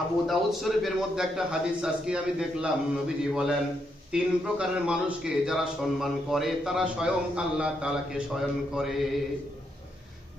আবু দাউদ শরীফের মধ্যে একটা হাদিস আজকে আমি দেখলাম, নবীজি বলেন, তিন প্রকারের মানুষকে যারা সম্মান করে, তারা স্বয়ং আল্লাহ তাআলাকে স্বয়ং করে।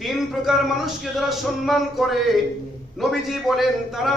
তিন প্রকার মানুষকে যারা সম্মান করে, নবীজি বলেন, তারা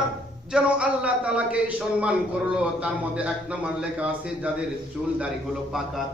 যেন আল্লাহ তালাকে সম্মান করল। তার মধ্যে এক নম্বর লেখা আছে, যাদের চুল দাড়িগুলো পাকা,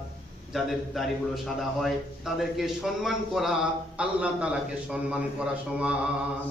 যাদের দাড়িগুলো সাদা হয়, তাদেরকে সম্মান করা, আল্লাহ তালাকে সম্মান করা সমান।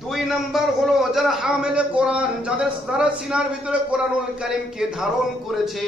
দুই নাম্বার হলো যারা হামেলে কোরআন, যাদের যারা সিনার ভিতরে কোরআনুল কারিমকে ধারণ করেছে,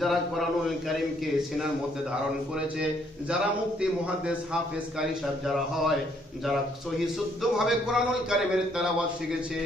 যারা কোরআনুল কারিমকে সিনার মধ্যে ধারণ করেছে, যারা মুক্তি মুহাদ্দিস, হাফেজ, কারি সাহেব যারা হয়, যারা সহি শুদ্ধ ভাবে কোরআনুল কারিমের তেলাওয়াত শিখেছে,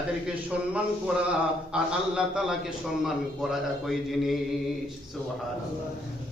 এদেরকে সম্মান করা আর আল্লাহ তাআলাকে সম্মান করা একই জিনিস। সুবহানাল্লাহ।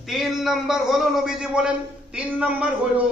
তিন নাম্বার হলো নবীজি বলেন তিন নাম্বার হলো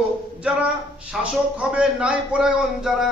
যারা শাসক হবে নাই পরায়ণ যারা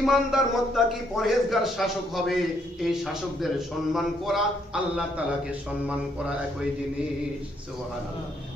ইমানদার মোত্তাকি পরহেজগার শাসক হবে এই শাসকদের সম্মান করা আল্লাহ তাআলাকে সম্মান করা একই জিনিস।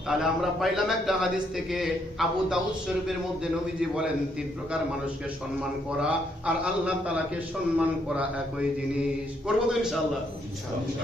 তাহলে আমরা পাইলাম একটা হাদিস থেকে আবু দাউদ শরীফের মধ্যে নবীজি বলেন তিন প্রকার মানুষকে সম্মান করা আর আল্লাহ তাআলাকে সম্মান করা একই জিনিস। করব তো ইনশাআল্লাহ?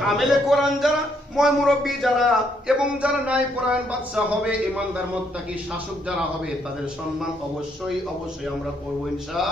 হামেলে কোরআন যারা ময় মুরব্বী যারা এবং যারা ন্যায় পরায়ণ বাদশা হবে ইমানদার মোত্তাকি শাসক যারা হবে, তাদের সম্মান অবশ্যই অবশ্যই আমরা করব ইনশা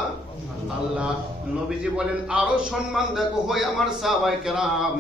আল্লাহ, নবীজি বলেন, আরও সম্মান দেখো হই আমার সাহাবাই কেরাম।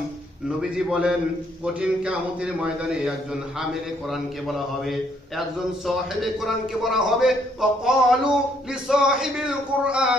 নবীজি বলেন, কঠিন কামতির ময়দানে একজন হামেলে কোরআনকে বলা হবে, একজন সাহেবে কোরআনকে বলা হবে। অকলু লি সাহিবিল কোরআন।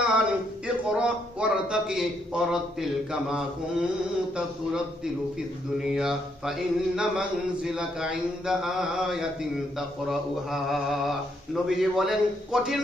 কঠিন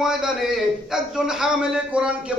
ময়দানে একজন হামেলে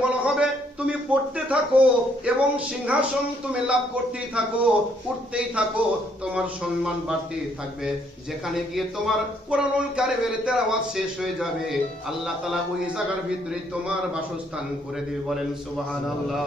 বলা হবে, তুমি পড়তে থাকো এবং সিংহাসন তুমি লাভ করতেই থাকো, উঠতেই থাকো, তোমার সম্মান বাড়তেই থাকবে। যেখানে গিয়ে তোমার কোরআনুল কারিমের তেলাওয়াত শেষ হয়ে যাবে। আল্লাহ তালা ওই জায়গার ভিতরে তোমার বাসস্থান করে দিবে বলেন সুবহানাল্লাহ।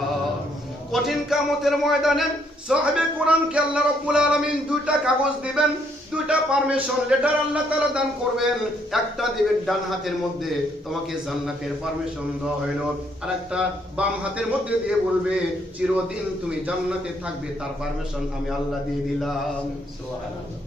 কঠিন কামতের ময়দানে সাহেবে কোরআনকে আল্লাহ রাব্বুল আলামিন দুইটা কাগজ দিবেন দুইটা পারমিশন লেটার আল্লাহ তাআলা দান করবেন একটা দিবেন ডান হাতের মধ্যে তোমাকে জান্নাতের পারমিশন দেওয়া হইল। আর একটা বাম হাতের মধ্যে দিয়ে বলবে চিরদিন তুমি জান্নাতে থাকবে তার পারমিশন আমি আল্লাহ দিয়ে দিলাম। সুবহানাল্লাহ।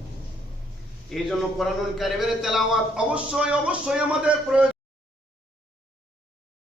এই জন্য কোরআনুল কারিমের তেলাওয়াত অবশ্যই অবশ্যই আমাদের প্রয়োজন।